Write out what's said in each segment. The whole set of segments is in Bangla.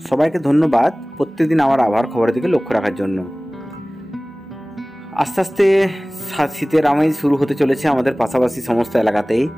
সবাইকে ধন্যবাদ প্রত্যেকদিন আমার আবহাওয়ার খবরের দিকে লক্ষ্য রাখার জন্য। আস্তে আস্তে শীতের আমেজ শুরু হতে চলেছে আমাদের পাশাপাশি সমস্ত এলাকাতেই।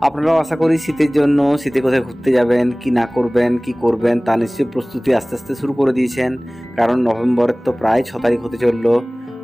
আপনারাও আশা করি শীতের জন্য শীতে কোথায় ঘুরতে যাবেন, কি না করবেন, কি করবেন তা নিশ্চয়ই প্রস্তুতি আস্তে আস্তে শুরু করে দিয়েছেন। কারণ নভেম্বরের তো প্রায় ছ তারিখ হতে চলল।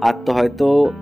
আর তো হয়তো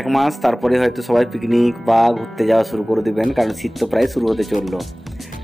এক মাস, তারপরে হয়তো সবাই পিকনিক বা ঘুরতে যাওয়া শুরু করে দেবেন, কারণ শীত তো প্রায় শুরু হতে চলল।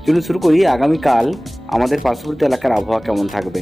চলুন শুরু করি আগামীকাল আমাদের পার্শ্ববর্তী এলাকার আবহাওয়া কেমন থাকবে?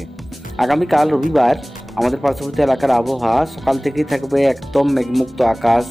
আগামীকাল রবিবার আমাদের পার্শ্ববর্তী এলাকার আবহাওয়া সকাল থেকেই থাকবে একদম মেঘমুক্ত আকাশ,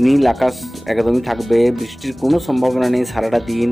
নীল আকাশ একদমই থাকবে, বৃষ্টির কোনো সম্ভাবনা নেই সারাটা দিন,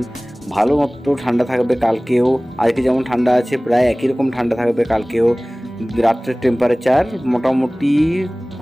ভালো মতো ঠান্ডা থাকবে কালকেও, আজকে যেমন ঠান্ডা আছে প্রায় একই রকম ঠান্ডা থাকবে কালকেও, রাত্রের টেম্পারেচার মোটামুটি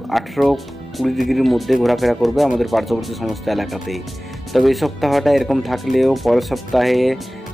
আঠেরো কুড়ি ডিগ্রির মধ্যে ঘোরাফেরা করবে আমাদের পার্শ্ববর্তী সমস্ত এলাকাতেই। তবে এই সপ্তাহটা এরকম থাকলেও পরের সপ্তাহে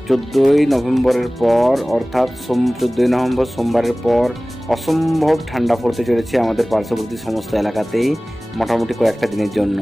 চোদ্দোই নভেম্বরের পর, অর্থাৎ সোম, চোদ্দোই নভেম্বর সোমবারের পর অসম্ভব ঠান্ডা পড়তে চলেছে আমাদের পার্শ্ববর্তী সমস্ত এলাকাতেই মোটামুটি কয়েকটা দিনের জন্য।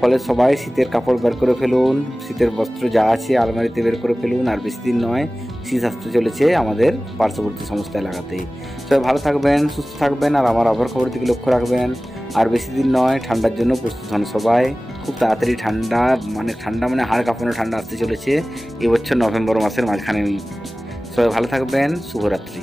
ফলে সবাই শীতের কাপড় বের করে ফেলুন, শীতের বস্ত্র যা আছে আলমারিতে বের করে ফেলুন, আর বেশি দিন নয়, শীত আসতে চলেছে আমাদের পার্শ্ববর্তী সমস্ত এলাকাতেই। সবাই ভালো থাকবেন, সুস্থ থাকবেন, আর আমার আবহাওয়ার খবর দিকে লক্ষ্য রাখবেন। আর বেশি দিন নয়, ঠান্ডার জন্য প্রস্তুত হন সবাই। খুব তাড়াতাড়ি ঠান্ডা মানে ঠান্ডা মানে হাড় কাঁপানো ঠান্ডা আসতে চলেছে। এবছর নভেম্বর মাসের মাঝখানে। সবাই ভালো থাকবেন, শুভরাত্রি।